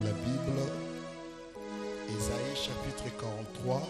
La Bible, Ésaïe chapitre 43,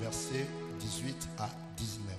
versets 18 à 19.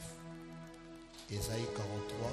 Ésaïe 43,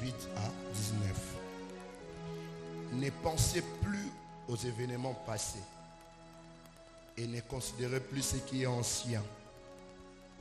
18 à 19. Ne pensez plus aux événements passés et ne considérez plus ce qui est ancien.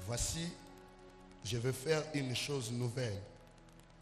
Voici, je vais faire une chose nouvelle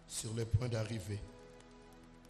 sur le point d'arriver.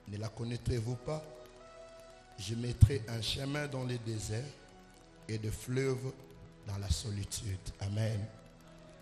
Ne la connaîtrez-vous pas? Je mettrai un chemin dans le désert et des fleuves dans la solitude. Amen.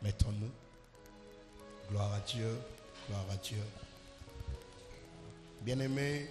Mettons-nous. Gloire à Dieu. Gloire à Dieu. Bien-aimés,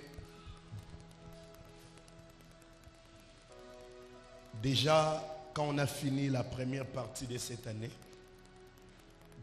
déjà quand on a fini la première partie de cette année,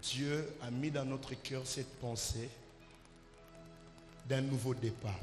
Dieu a mis dans notre cœur cette pensée d'un nouveau départ.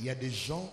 Il y a des gens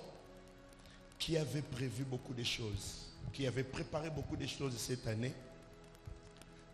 qui avaient prévu beaucoup de choses, qui avaient préparé beaucoup de choses cette année,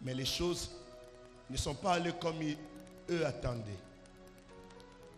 mais les choses ne sont pas allées comme eux attendaient.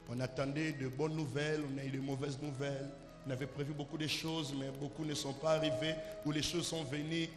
On attendait de bonnes nouvelles, on a eu de mauvaises nouvelles, on avait prévu beaucoup de choses, mais beaucoup ne sont pas arrivés, ou les choses sont venues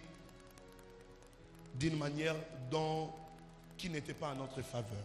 d'une manière qui n'était pas en notre faveur.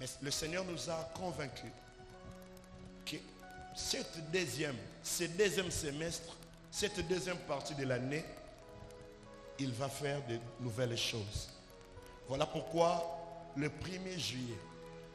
Mais le Seigneur nous a convaincus que cette deuxième, ce deuxième semestre, cette deuxième partie de l'année, il va faire de nouvelles choses. Voilà pourquoi le 1er juillet,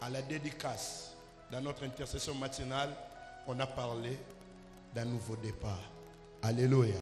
à la dédicace, dans notre intercession matinale, on a parlé d'un nouveau départ. Alléluia.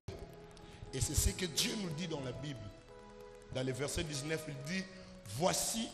Et c'est ce que Dieu nous dit dans la Bible. Dans le verset 19, il dit, voici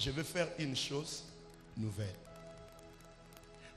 je vais faire une chose nouvelle.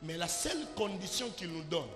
Mais la seule condition qu'il nous donne,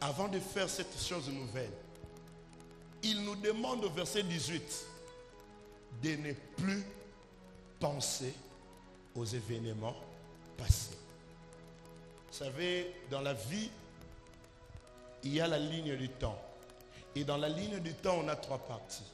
avant de faire cette chose nouvelle, il nous demande au verset 18 de ne plus penser aux événements passés. Vous savez, dans la vie, il y a la ligne du temps. Et dans la ligne du temps, on a trois parties.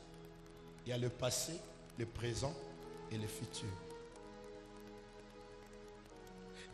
Il y a le passé, le présent et le futur.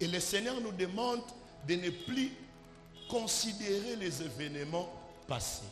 Et le Seigneur nous demande de ne plus considérer les événements passés.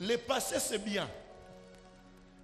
Le passé, c'est bien.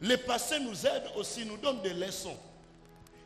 Le passé nous aide aussi, nous donne des leçons.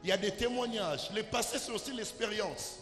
Il y a des témoignages. Le passé, c'est aussi l'expérience.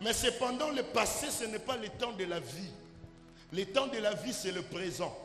Mais cependant, le passé, ce n'est pas le temps de la vie. Le temps de la vie, c'est le présent.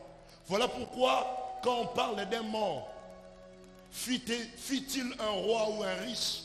Voilà pourquoi, quand on parle d'un mort, Fut-il un roi ou un riche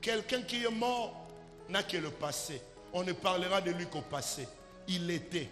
Quelqu'un qui est mort n'a que le passé. On ne parlera de lui qu'au passé. Il était,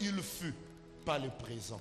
il fut, pas le présent.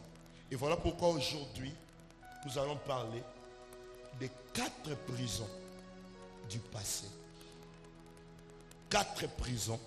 Et voilà pourquoi aujourd'hui, nous allons parler des quatre prisons du passé. Quatre prisons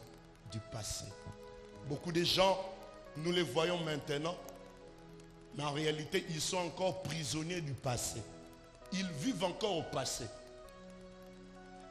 du passé. Beaucoup de gens, nous les voyons maintenant, mais en réalité, ils sont encore prisonniers du passé ils vivent encore au passé.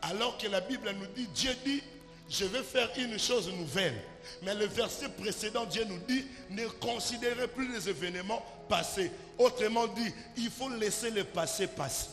Alors que la Bible nous dit, Dieu dit, je vais faire une chose nouvelle. Mais le verset précédent, Dieu nous dit, ne considérez plus les événements passés. Autrement dit, il faut laisser le passé passer.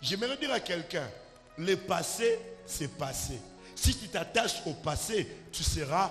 J'aimerais dire à quelqu'un, le passé, c'est passé. Si tu t'attaches au passé, tu seras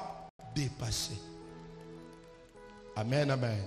dépassé. Amen, amen.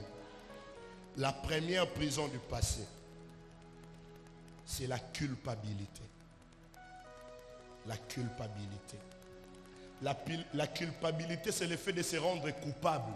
La première prison du passé, c'est la culpabilité. La culpabilité. La, culpabilité, c'est le fait de se rendre coupable.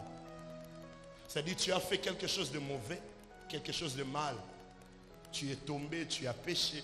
C'est-à-dire, tu as fait quelque chose de mauvais, quelque chose de mal. Tu es tombé, tu as péché.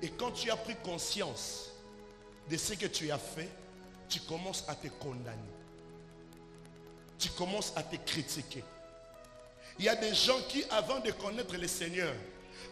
Et quand tu as pris conscience de ce que tu as fait, tu commences à te condamner. Tu commences à te critiquer. Il y a des gens qui, avant de connaître le Seigneur,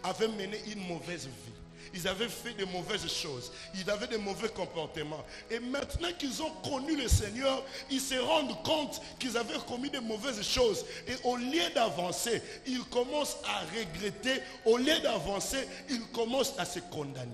avaient mené une mauvaise vie. Ils avaient fait de mauvaises choses. Ils avaient de mauvais comportements. Et maintenant qu'ils ont connu le Seigneur, ils se rendent compte qu'ils avaient commis de mauvaises choses. Et au lieu d'avancer, ils commencent à regretter. Au lieu d'avancer, ils commencent à se condamner.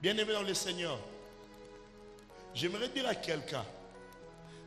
Bien-aimé dans le Seigneur, j'aimerais dire à quelqu'un,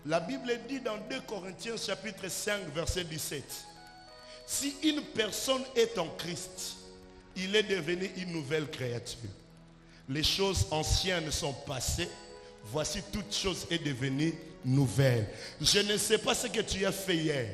la Bible dit dans 2 Corinthiens chapitre 5 verset 17, si une personne est en Christ, il est devenu une nouvelle créature. les choses anciennes sont passées. Voici toute chose est devenue nouvelle. Je ne sais pas ce que tu as fait hier.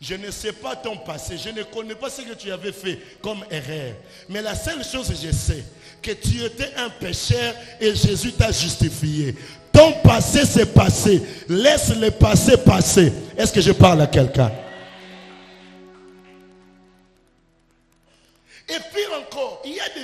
Je ne sais pas ton passé. Je ne connais pas ce que tu avais fait comme erreur. Mais la seule chose que je sais, que tu étais un pécheur et Jésus t'a justifié. Ton passé s'est passé. Laisse le passé passer. Est-ce que je parle à quelqu'un?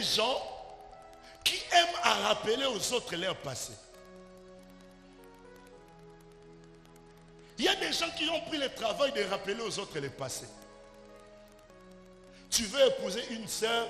Gens qui aiment à rappeler aux autres leur passé. Il y a des gens qui ont pris le travail de rappeler aux autres le passé. Tu veux épouser une sœur,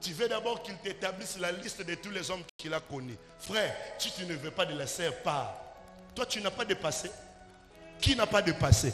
tu veux d'abord qu'il t'établisse la liste de tous les hommes qu'il a connus. Frère, si tu ne veux pas de la sœur, pars. Toi, tu n'as pas de passé. Qui n'a pas de passé?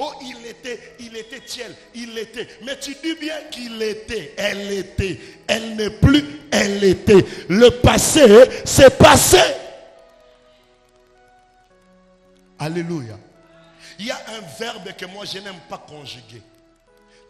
Oh, il était, il était tiel, il était. Mais tu dis bien qu'il était, elle était. Elle n'est plus, elle était. Le passé, c'est passé. Alléluia. Il y a un verbe que moi je n'aime pas conjuguer.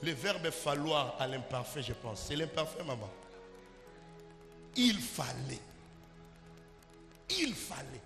Le verbe falloir à l'imparfait, je pense. C'est l'imparfait, maman. Il fallait. Il fallait.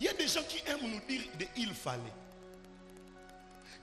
Il y a des gens qui aiment nous dire de il fallait.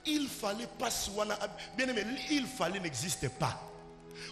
Il fallait pas soigner. Bien aimé, il fallait n'existe pas.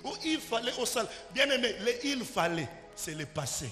Ou il fallait au sol. Bien aimé, le il fallait, c'est le passé.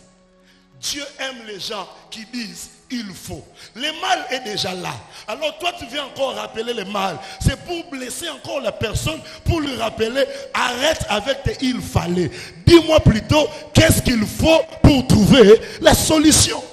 Dieu aime les gens qui disent il faut. Le mal est déjà là. Alors toi tu viens encore rappeler le mal. C'est pour blesser encore la personne, pour lui rappeler, arrête avec tes il fallait. Dis-moi plutôt qu'est-ce qu'il faut pour trouver la solution?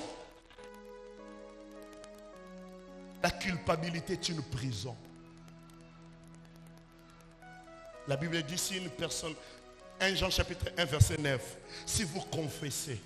La culpabilité est une prison. La Bible dit si une personne, 1 Jean chapitre 1 verset 9, si vous confessez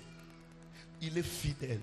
il est fidèle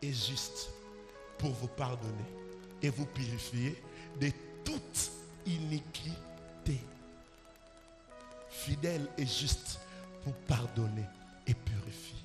et juste pour vous pardonner et vous purifier de toute iniquité. Fidèle et juste pour pardonner et purifier.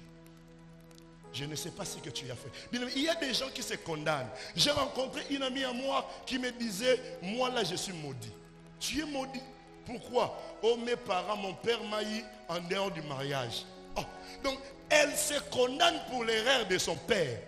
Je ne sais pas ce que tu as fait. Il y a des gens qui se condamnent. J'ai rencontré une amie à moi qui me disait, moi là je suis maudit. Tu es maudit. Pourquoi Oh mes parents, mon père m'a eu en dehors du mariage. Oh, donc elle se condamne pour l'erreur de son père.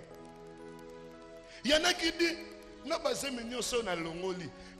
Il y en a qui disent,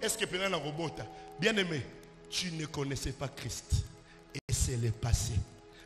est-ce que na robota Bien aimé, tu ne connaissais pas Christ? Et c'est le passé.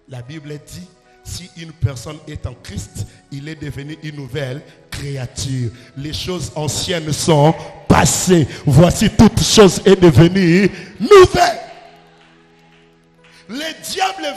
La Bible dit, si une personne est en Christ, il est devenu une nouvelle créature. Les choses anciennes sont passées. Voici toute chose est devenue nouvelle.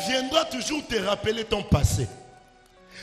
Viendra toujours te rappeler ton passé.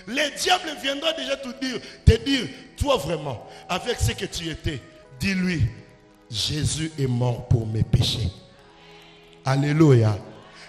Le diable viendra déjà te dire, te dire, toi vraiment, avec ce que tu étais, dis-lui, Jésus est mort pour mes péchés. Alléluia.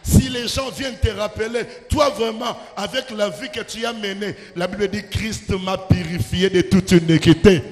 Si les gens viennent te rappeler, toi vraiment, avec la vie que tu as menée, la Bible dit, Christ m'a purifié de toute iniquité.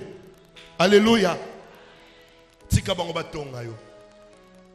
Alléluia. Tika yo.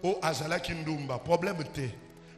Oh azala kindumba, problème te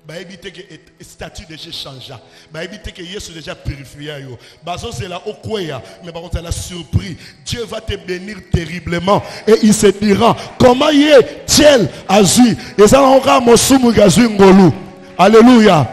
bayebi te ke statut déjà changea. Bayebi te ke yesu déjà purifié yo. Bazozela okweya mais bakozala surpris. Dieu va te bénir terriblement et il se dira comment ye tiel azwi eza nangoka mosumu gazwi ngolu. Alléluia.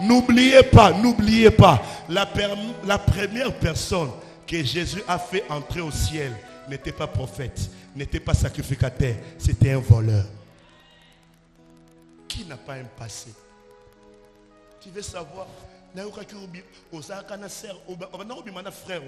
N'oubliez pas n'oubliez pas la, la première personne que jésus a fait entrer au ciel n'était pas prophète n'était pas sacrificateur c'était un voleur. Qui n'a pas un passé? Tu veux savoir frère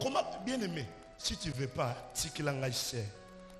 comment bien aimé si tu veux pas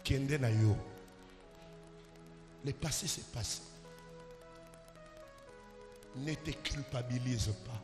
kende na yo. Le passé c'est passé. Ne te culpabilise pas.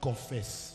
Confesse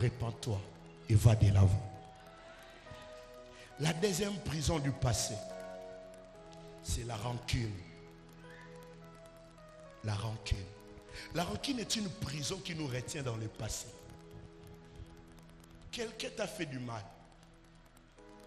répands-toi et va de l'avant. La deuxième prison du passé c'est la rancune la rancune. La rancune est une prison qui nous retient dans le passé. Quelqu'un t'a fait du mal.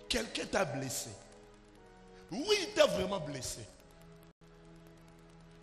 Quelqu'un t'a blessé. Oui, il t'a vraiment blessé.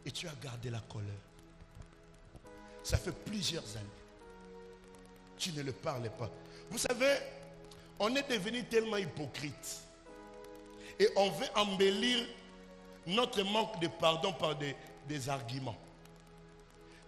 Et tu as gardé la colère. Ça fait plusieurs années. Tu ne le parles pas. Vous savez, on est devenu tellement hypocrite. Et on veut embellir notre manque de pardon par des, des arguments.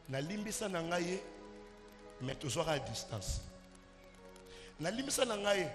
nalimbisa na ngai ye mais tozwaka à distance. Nalimbisa na ngai ye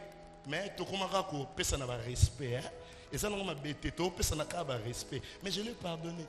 mais tokomaka kopesana barespect eza nango mabe te topesana kaka barespect. Mais je l'ai pardonné.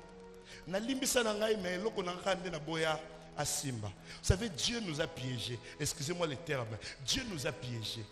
Nalimbisa na ngai mais eloko na kaka na boya asimba. Vous savez dieu nous a piégés. Excusez-moi le terme. Dieu nous a piégés.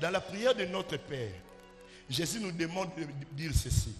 Dans la prière de notre père jésus nous demande de dire ceci.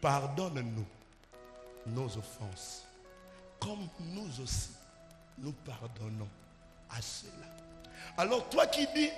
Pardonne-nous nos offenses. Comme nous aussi nous pardonnons à cela alors toi qui dis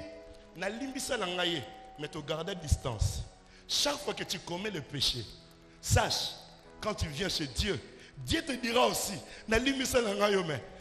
mais tu gardes distance. Chaque fois que tu commets le péché sache quand tu viens chez Dieu Dieu te dira aussi mais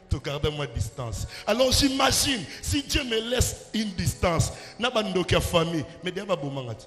tu gardes moi distance. Alors j'imagine si Dieu me laisse une distance na bandoki ya famille mais babomanga te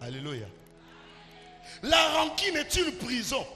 alléluia la rancune est une prison.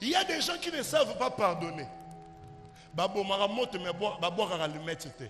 Il y a des gens qui ne savent pas pardonner. Babomaka moto me babwakaka alimete te.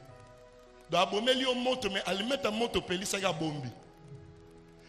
Donc abomeli yo moto me alimete ya moto opelisaki abombi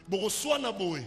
bokoswana boye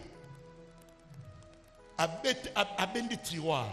abeti abendi tiroir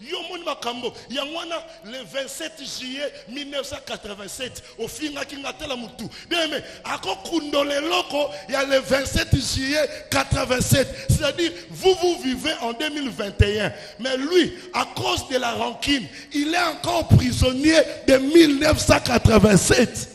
yo moni makambo. Yango wana le 27 juillet 1987 ofingaki nga tala motu bien akokundola eloko ya le 27 juillet 87 c'est-à-dire vous vous vivez en 2021 mais lui à cause de la rancune il est encore prisonnier de 1987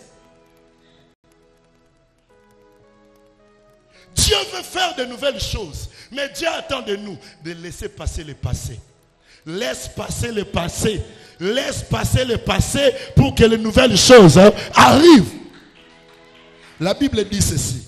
Dieu veut faire de nouvelles choses. Mais Dieu attend de nous de laisser passer le passé. Laisse passer le passé. Laisse passer le passé pour que les nouvelles choses hein, arrivent. La Bible dit ceci.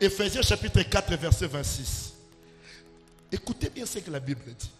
Ephésiens chapitre 4, verset 26. Écoutez bien ce que la Bible dit.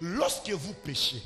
Lorsque vous péchez,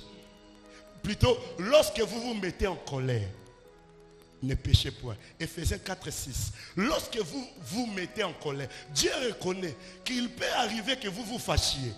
plutôt lorsque vous vous mettez en colère, ne péchez point. Ephésiens 4, 6. Lorsque vous vous mettez en colère, Dieu reconnaît qu'il peut arriver que vous vous fâchiez.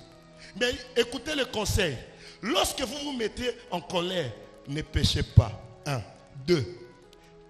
Mais écoutez le conseil. Lorsque vous vous mettez en colère, ne péchez pas. Un. Deux.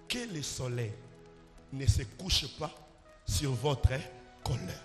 Que le soleil ne se couche pas sur votre colère.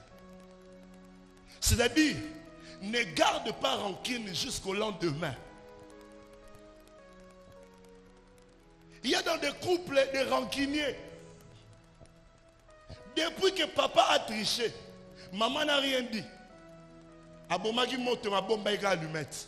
C'est-à-dire, ne garde pas rancune jusqu'au lendemain. Il y a dans des couples des rancuniers. Depuis que papa a triché, maman n'a rien dit. Abomaki moto abombaki allumette.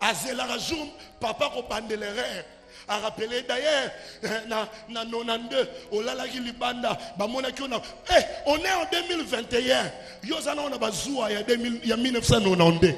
Azelaka jour papa kobandelere arapele d'ailleurs na, na 92 olalaki libanda. Bamonaki yo na hey, on est en 2021 yo oza na bazuwa ya, 2000, ya 1992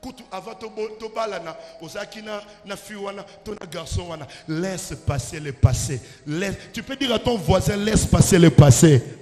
kutu avant tobalana ozalaki na, na fille wana to na garçon wana. Laisse passer le passé. Laisse, tu peux dire à ton voisin laisse passer le passé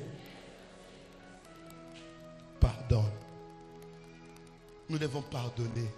nous devons pardonner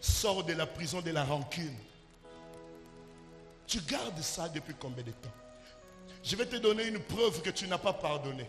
sors de la prison de la rancune tu gardes ça depuis combien de temps? Je vais te donner une preuve que tu n'as pas pardonné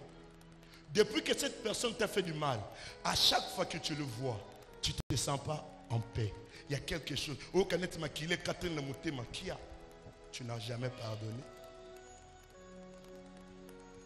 depuis que cette personne t'a fait du mal, à chaque fois que tu le vois, tu ne te sens pas en paix. Il y a quelque chose. Tu n'as jamais pardonné.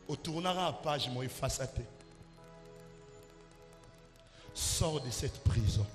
Au tournera à page, moi, face à toi. De cette prison.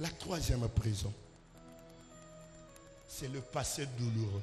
La troisième prison, c'est le passé douloureux.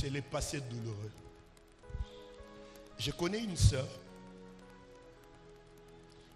c'est le passé douloureux. Je connais une sœur.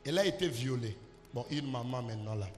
Elle a été violée. Bon, une maman maintenant là.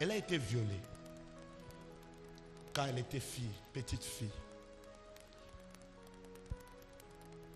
Elle a été violée quand elle était fille, petite fille.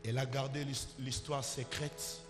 Elle a gardé l'histoire secrète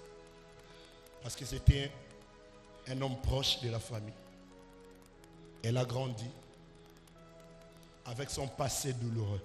parce que c'était un homme proche de la famille. Elle a grandi avec son passé douloureux.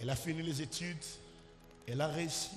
Elle a fini les études, elle a réussi,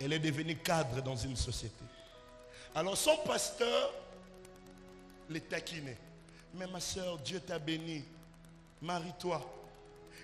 elle est devenue cadre dans une société. Alors son pasteur les taquinait. Mais ma soeur, Dieu t'a béni, marie-toi.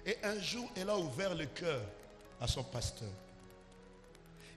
Et un jour, elle a ouvert le cœur à son pasteur.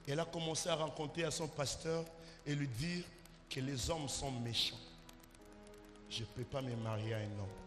Elle a commencé à rencontrer à son pasteur et lui dire que les hommes sont méchants, je ne peux pas me marier à un homme.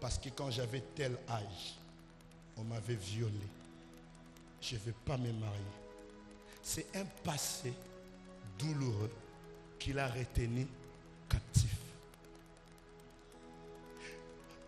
Parce que quand j'avais tel âge, on m'avait violé. Je ne vais pas me marier. C'est un passé douloureux qu'il a retenu captif.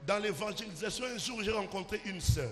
Dans l'évangélisation, un jour, j'ai rencontré une sœur.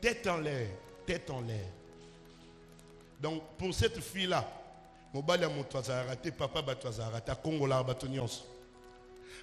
Tête en l'air, tête en l'air. Donc, pour cette fille-là, papa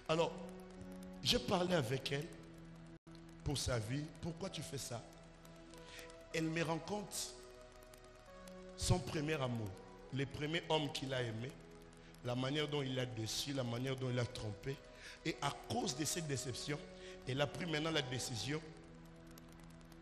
alors j'ai parlé avec elle pour sa vie. Pourquoi tu fais ça? Elle me rend compte son premier amour le premier homme qu'il a aimé la manière dont il a déçu la manière dont il a trompé. Et à cause de cette déception elle a pris maintenant la décision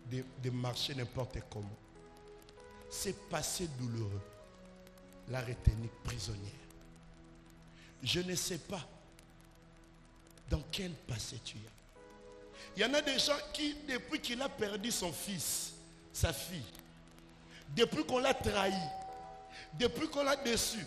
de, marcher n'importe comment c'est passé douloureux la retenue prisonnière. Je ne sais pas dans quel passé tu es. Il y en a des gens qui, depuis qu'il a perdu son fils, sa fille, depuis qu'on l'a trahi, depuis qu'on l'a déçu,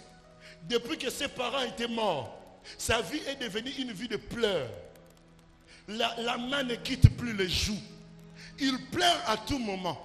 depuis que ses parents étaient morts, sa vie est devenue une vie de pleurs. La main ne quitte plus les joues. Il pleure à tout moment.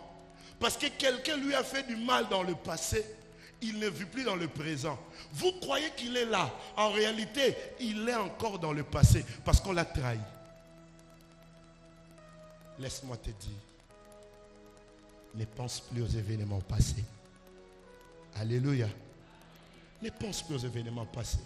Parce que quelqu'un lui a fait du mal dans le passé il ne vit plus dans le présent. Vous croyez qu'il est là. En réalité, il est encore dans le passé parce qu'on l'a trahi. Laisse-moi te dire, ne pense plus aux événements passés. Alléluia. Ne pense plus aux événements passés.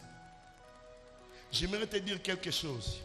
J'aimerais te dire quelque chose.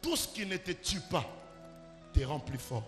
Tout ce qui ne te tue pas te rend plus fort.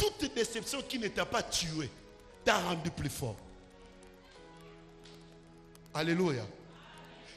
Toute déception qui ne t'a pas tué t'a rendu plus fort. Alléluia.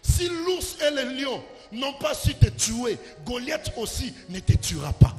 Si l'ours et le lion n'ont pas su te tuer, Goliath aussi ne te tuera pas.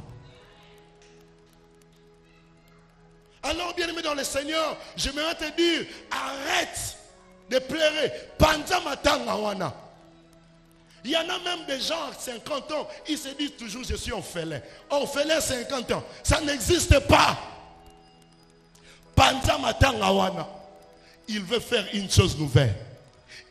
Alors, bien aimé dans le Seigneur, je vais te dire, arrête de pleurer. Il y en a même des gens à 50 ans, ils se disent toujours, je suis orphelin. Orphelin 50 ans, ça n'existe pas. Il veut faire une chose nouvelle.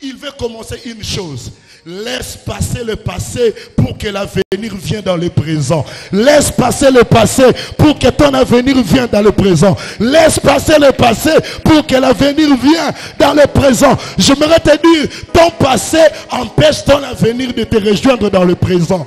Il veut commencer une chose. Laisse passer le passé pour que l'avenir vienne dans le présent. Laisse passer le passé pour que ton avenir vienne dans le présent. Laisse passer le passé pour que l'avenir vienne dans le présent. J'aimerais te dire, ton passé empêche ton avenir de te rejoindre dans le présent.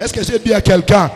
Est-ce que j'ai dit à quelqu'un?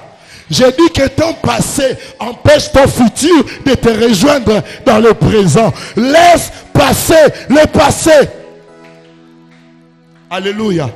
J'ai dit que ton passé empêche ton futur de te rejoindre dans le présent. Laisse passer le passé. Alléluia.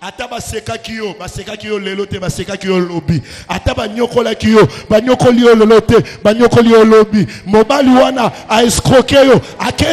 ata basekaki yo basekaki yo lelo te basekaki yo lobi. Ata banyokolaki yo banyokoli yo lelo te banyokoli yo lobi. Mobali wana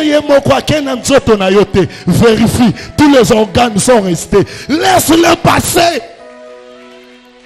yo moko na na yo vérifie tous les organes sont restés. Laisse-le passer.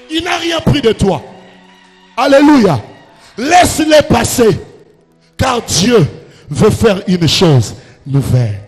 Il n'a rien pris de toi. Alléluia. Laisse-le passer. Car Dieu veut faire une chose nouvelle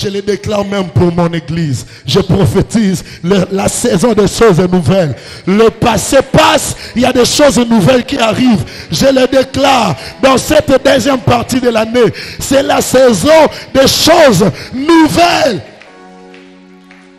je le déclare même pour mon église. Je prophétise la saison des choses nouvelles. Le passé passe, il y a des choses nouvelles qui arrivent. Je le déclare dans cette deuxième partie de l'année. C'est la saison des choses nouvelles.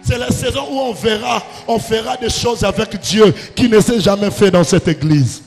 C'est la saison où on verra, on fera des choses avec Dieu qui ne s'est jamais fait dans cette église.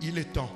Il est temps.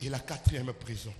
Et la quatrième prison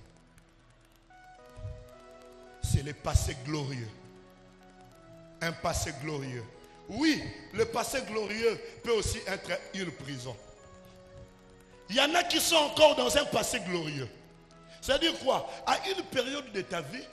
c'est le passé glorieux. Un passé glorieux. Oui, le passé glorieux peut aussi être une prison. Il y en a qui sont encore dans un passé glorieux. C'est-à-dire quoi? À une période de ta vie,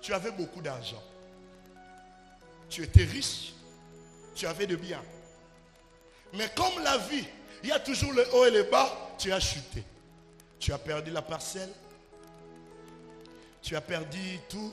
tu avais beaucoup d'argent. Tu étais riche. Tu avais de biens. Mais comme la vie, il y a toujours le haut et le bas, tu as chuté. Tu as perdu la parcelle. Tu as perdu tout.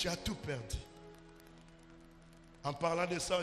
Tu as tout perdu. En parlant de ça,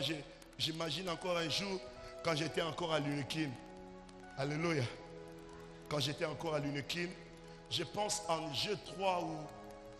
j'imagine encore un jour quand j'étais encore à l'Unikin. Alléluia. Quand j'étais encore à l'Unikin, je pense en jeu 3 ou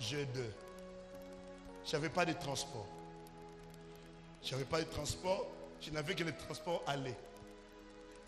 jeu 2. Je n'avais pas de transport. Je n'avais pas de transport. Je n'avais que le transport aller.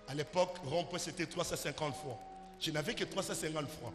À l'époque, rond c'était 350 francs. Je n'avais que 350 francs.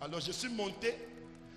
Alors je suis monté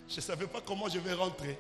Je ne savais pas comment je vais rentrer.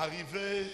Arrivé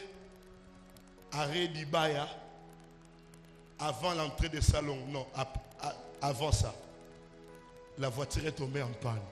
à Redibaya, avant l'entrée du salon, non, avant ça, la voiture est tombée en panne.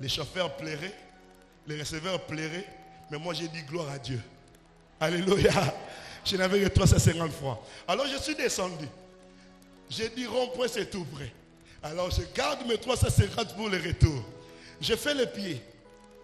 Les chauffeurs pleuraient, les receveurs pleuraient, mais moi j'ai dit gloire à Dieu. Alléluia. Je n'avais que 350 francs. Alors je suis descendu. J'ai dit rond-point, c'est tout prêt. Alors je garde mes 350 pour le retour. J'ai fait les pieds.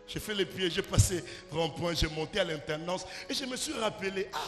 J'ai fait les pieds, j'ai passé rond-point, j'ai monté à l'intendance et je me suis rappelé, ah,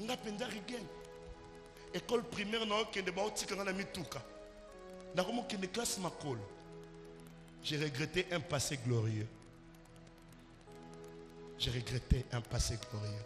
on a École primaire, non, qui est de classe J'ai regretté un passé glorieux. J'ai regretté un passé glorieux.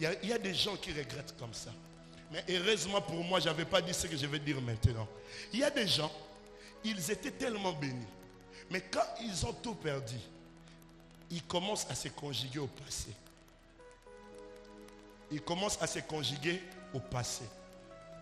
Il y, a, des gens qui regrettent comme ça. Mais heureusement pour moi, je n'avais pas dit ce que je vais dire maintenant. Il y a des gens, ils étaient tellement bénis. Mais quand ils ont tout perdu, ils commencent à se conjuguer au passé. Ils commencent à se conjuguer au passé.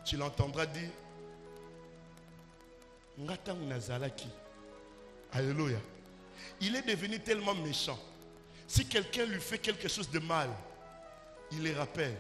Tu l'entendras dire Alléluia. Il est devenu tellement méchant. Si quelqu'un lui fait quelque chose de mal, il les rappelle.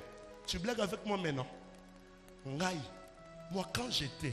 Tu blagues avec moi maintenant moi quand j'étais,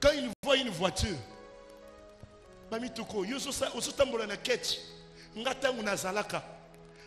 quand il voit une voiture,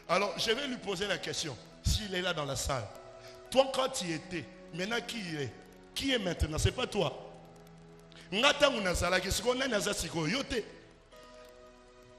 alors je vais lui poser la question, s'il est là dans la salle. Toi quand tu étais, maintenant qui est? Qui est maintenant? C'est pas toi.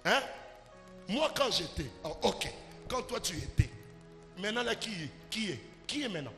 Hein? Moi quand j'étais, oh, ok, quand toi tu étais, maintenant là qui est? Qui est? Qui est maintenant?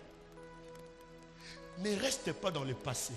Ne reste pas dans le passé.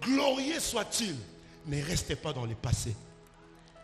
Glorieux soit-il, ne reste pas dans le passé.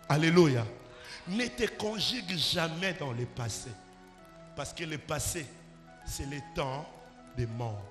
Alléluia. Ne te conjugue jamais dans le passé. Parce que le passé, c'est le temps des morts.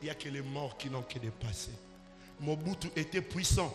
Il n'y a que les morts qui n'ont que des passés. Mobutu était puissant.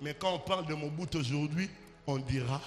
Mais quand on parle de Mobutu aujourd'hui, on dira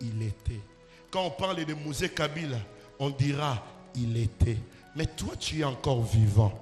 il était. Quand on parle de Mouzé Kabila, on dira il était. Mais toi, tu es encore vivant.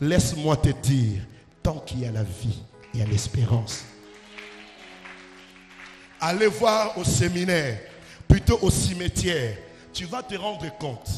Laisse-moi te dire, tant qu'il y a la vie, il y a l'espérance. Allez voir au séminaire, plutôt au cimetière. Tu vas te rendre compte,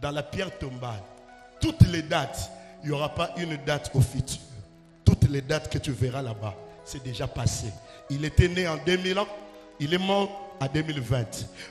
dans la pierre tombale, toutes les dates, il n'y aura pas une date au futur. Toutes les dates que tu verras là-bas, c'est déjà passé. Il était né en 2000 ans, il est mort en 2020.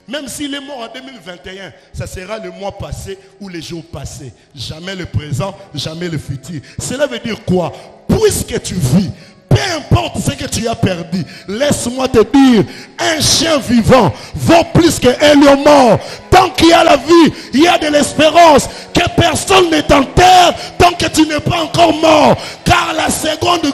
Même s'il est mort en 2021, ça sera le mois passé ou les jours passés. Jamais le présent, jamais le futur. Cela veut dire quoi? Puisque tu vis, peu importe ce que tu as perdu, laisse-moi te dire, un chien vivant vaut plus qu'un lion mort. Tant qu'il y a la vie, il y a de l'espérance. Que personne n'est en terre tant que tu n'es pas encore mort. Car la seconde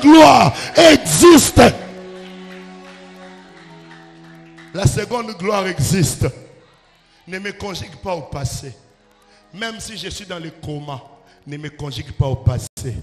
gloire existe. La seconde gloire existe. Ne me conjugue pas au passé. Même si je suis dans le coma, ne me conjugue pas au passé.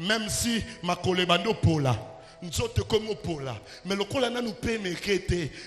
Même si ma kolebando pola, nzoto comme pola, mais le nous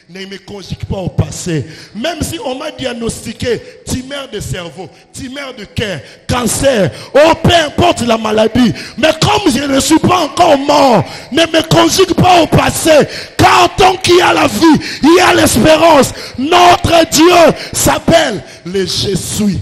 ne me conjugue pas au passé. Même si on m'a diagnostiqué tumeur de cerveau, tumeur de cœur, cancer, oh peu importe la maladie, mais comme je ne suis pas encore mort, ne me conjugue pas au passé, car tant qu'il y a la vie, il y a l'espérance. Notre Dieu s'appelle le Jésus.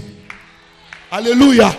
Alléluia.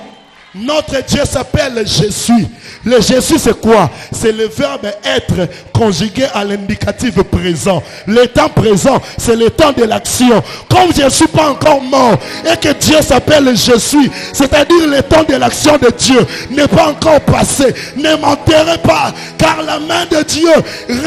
Notre Dieu s'appelle Jésus. Le Jésus, c'est quoi? C'est le verbe être conjugué à l'indicatif présent. Le temps présent, c'est le temps de l'action. Comme je ne suis pas encore mort et que Dieu s'appelle Jésus, c'est-à-dire le temps de l'action de Dieu n'est pas encore passé. Ne m'enterrez pas, car la main de Dieu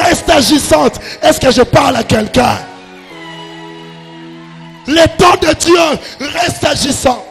reste agissante. Est-ce que je parle à quelqu'un? Le temps de Dieu reste agissant.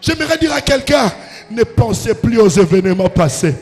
J'aimerais dire à quelqu'un, ne pensez plus aux événements passés.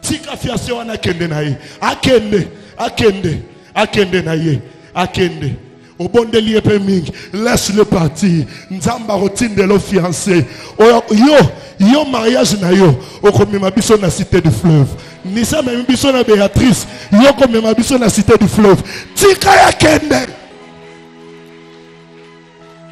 Tika fiancé wana kende na ye. Akende, akende, akende na ye. Akende. obondeli ye mpe mingi laisse le partir. Nzambe akotindela fiancé. Oyo yo yo mariage na yo. Okomema biso na cité du fleuve. Nisa amemi na béatrice. Yo okomema biso na cité du fleuve. Tika ya kende.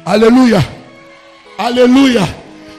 Alléluia. Alléluia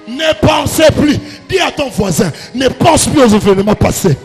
ne pensez plus. Dis à ton voisin, ne pense plus aux événements passés.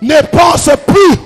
Ne pense plus.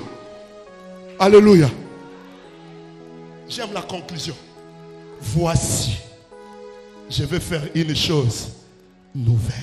Alléluia. J'aime la conclusion. Voici, je vais faire une chose nouvelle.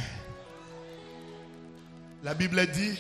La Bible dit,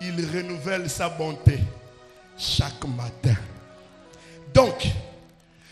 il renouvelle sa bonté chaque matin. Donc,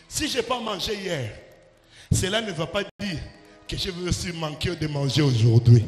si je n'ai pas mangé hier, cela ne va pas dire que je vais aussi manquer de manger aujourd'hui.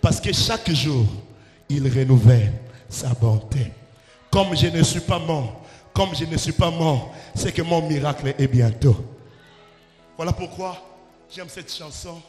Parce que chaque jour, il renouvelle sa bonté. Comme je ne suis pas mort, comme je ne suis pas mort, c'est que mon miracle est bientôt. Voilà pourquoi j'aime cette chanson.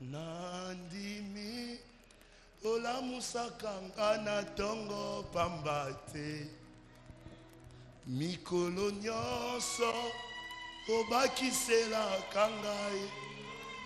Nandimi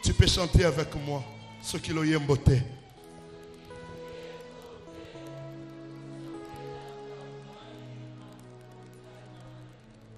tu peux chanter avec moi soki loyembo te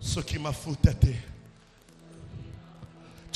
soki mafuta te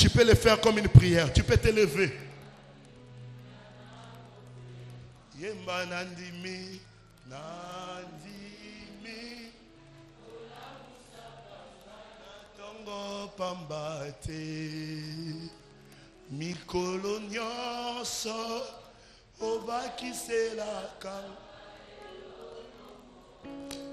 tu peux le faire comme une prière. Tu peux te lever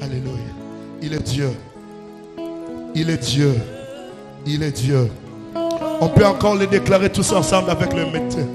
Alléluia. Il est Dieu. Il est Dieu. Il est Dieu. On peut encore le déclarer tous ensemble avec le médecin.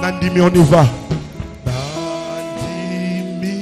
Nandimi, on y va. Nandimi.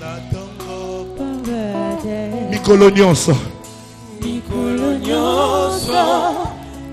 Natongo. Mikolo nyonso. mikolo nyonso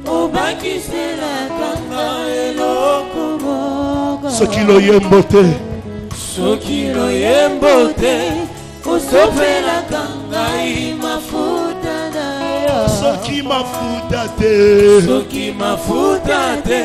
obakiselaka ngai eloko moko soki loyembo te soki soki mafuta te. Soki mafuta te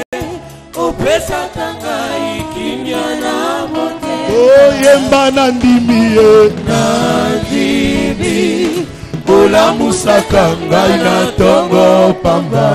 opesaka ngai kimia na motema oyemba na ndimi ye. Nandimi olamusaka ngai na ntongo pamba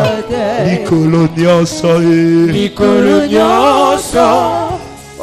mikolo nyonso ye. Mikolo nyonso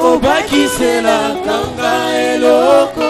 obakiselaka ngai eloko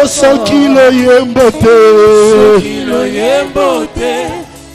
moko o soki loyembo te loyembo te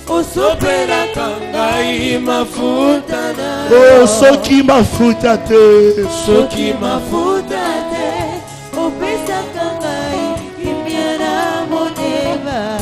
osopelaka ngai mafuta na o soki mafuta te. Soki mafuta te opesaka ngai kimia na motema.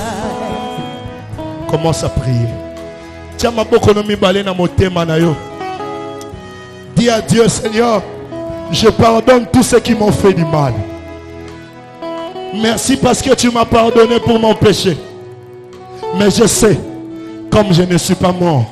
Commence à prier. Tia maboko no mibale na motema na yo. Dis à dieu seigneur je pardonne tous ceux qui m'ont fait du mal merci parce que tu m'as pardonné pour mon péché. Mais je sais comme je ne suis pas mort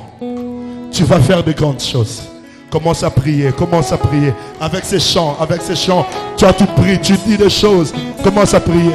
tu vas faire de grandes choses. Commence à prier commence à prier. Avec ces chants avec ces chants toi tu pries tu dis des choses. Commence à prier.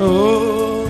Oh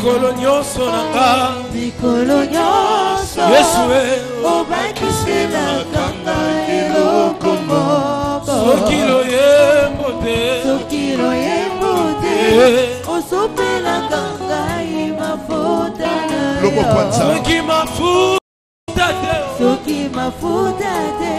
mikolo nyonso na nga. Mikolo nyonso yesu e obakiselaka ngai eloko moko. soki loyembo te. Soki loyembo te. Eh. osopelaka ngai mafuta na Lobo yo kwanza. soki mafuta te. Soki mafuta te.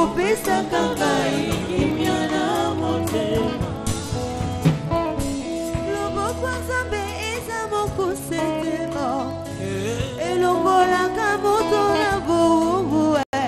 Opesaka ngai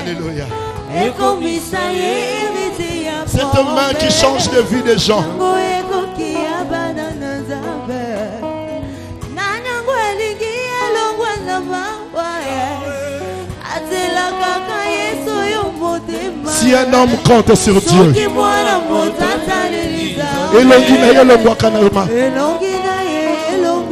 alléluia cette main qui change de vie des gens Si un homme compte sur Dieu,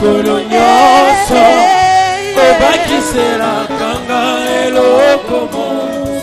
mikolo nyonso obakiselaka nga eloko mo.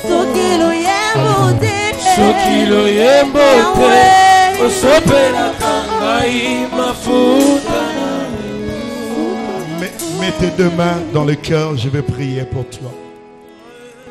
Soki loyembo te. Soki loyembo te. osopelaka ngai mafuta mets tes deux mains dans le cœur, je vais prier pour toi.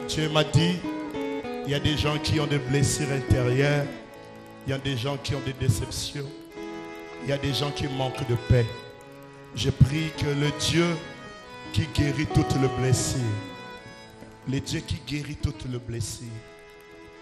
Dieu m'a dit, il y a des gens qui ont des blessures intérieures, il y a des gens qui ont des déceptions, il y a des gens qui manquent de paix. Je prie que le Dieu qui guérit toutes les blessures, le Dieu qui guérit toutes les blessures,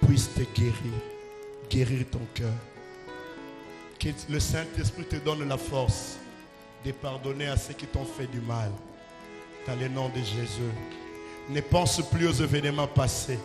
puisse te guérir, guérir ton cœur. Que le Saint-Esprit te donne la force de pardonner à ceux qui t'ont fait du mal. Dans le nom de Jésus. Ne pense plus aux événements passés.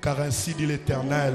Car ainsi dit l'Éternel,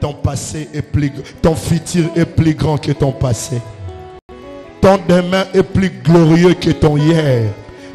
ton futur est plus grand que ton passé. Ton demain est plus glorieux que ton hier.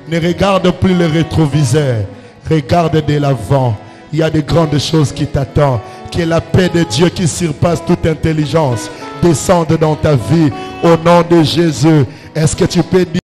Ne regarde plus le rétroviseur. Regarde de l'avant. Il y a de grandes choses qui t'attendent. Que la paix de Dieu qui surpasse toute intelligence descende dans ta vie. Au nom de Jésus. Est-ce que tu peux dire